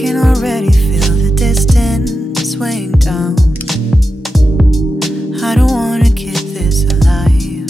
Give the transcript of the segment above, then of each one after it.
I can already feel the distance weighing down. I don't wanna keep this alive,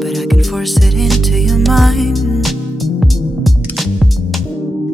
but I can force it into your mind.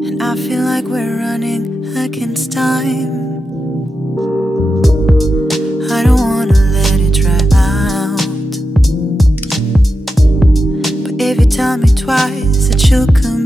And I feel like we're running against time. I don't wanna let it dry out. But if you tell me twice that you'll come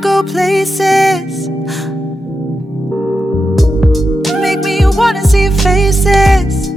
go places. Make me wanna see faces.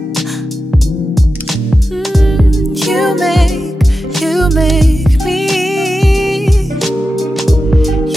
Mm, you make, you make me.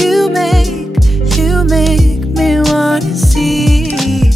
You make, you make me wanna see.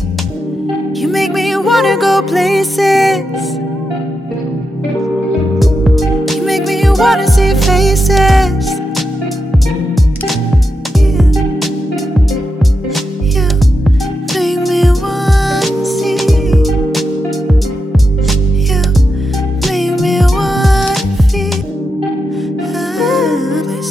You make me wanna go places.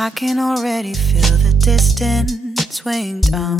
I can already feel the distance weighing down.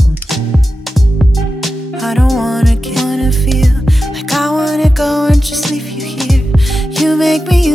I don't wanna wanna feel like I wanna go and just leave you here. You make me,